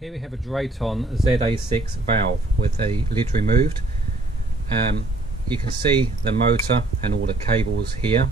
Here we have a Drayton ZA6 valve with the lid removed. Um, you can see the motor and all the cables here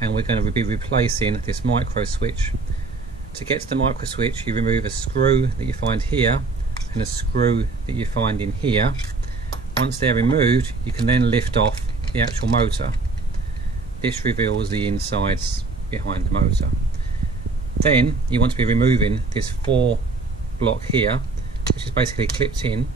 and we're going to be replacing this micro switch. To get to the micro switch you remove a screw that you find here and a screw that you find in here. Once they're removed you can then lift off the actual motor. This reveals the insides behind the motor. Then you want to be removing this four block here which is basically clipped in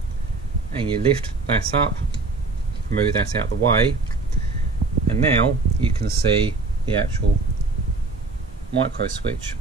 and you lift that up move that out the way and now you can see the actual micro switch.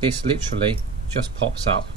This literally just pops up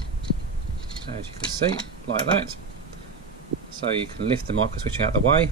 as you can see like that. So you can lift the micro switch out the way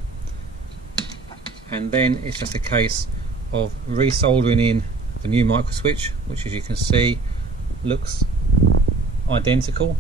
and then it's just a case of resoldering in the new micro switch which as you can see looks identical.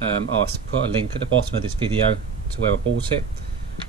Um, I'll put a link at the bottom of this video to where I bought it.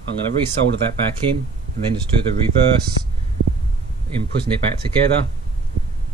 I'm going to resolder that back in and then just do the reverse in putting it back together.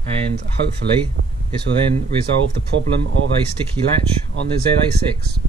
And hopefully this will then resolve the problem of a sticky latch on the ZA6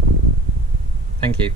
thank you